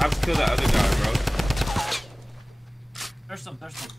I have to kill that other guy, bro. There's some, there's some.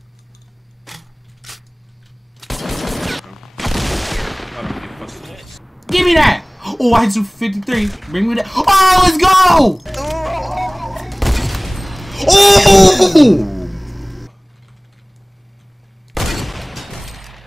Hold on, get busted. Give me that! Oh, I hit some 53. Bring me that. Oh, let's go! Oh!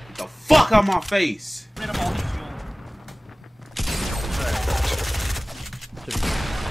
Get the fuck out my face! Hit him all his shield.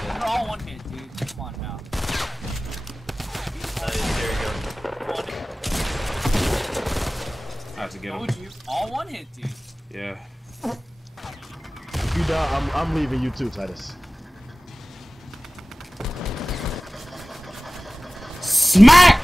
They're all one hit, dude. Come on now. Nice, there you go. One hit. I have to get him. You. All one hit, dude. Yeah. If you die, I'm, I'm leaving you too, Titus. Smack!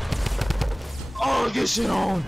Oh, get shit on!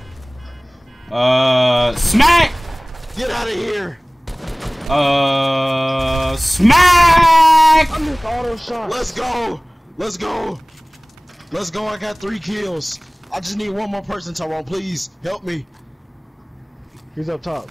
Uh, smack! Get out of here! Uh, smack! I'm just auto shot. Let's go! Let's go! Let's go, I got three kills. I just need one more person, Tyrone, please. Help me. He's up top.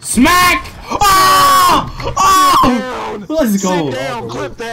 Smack! Oh! Oh! Down! Let's go. Sit down, clip that!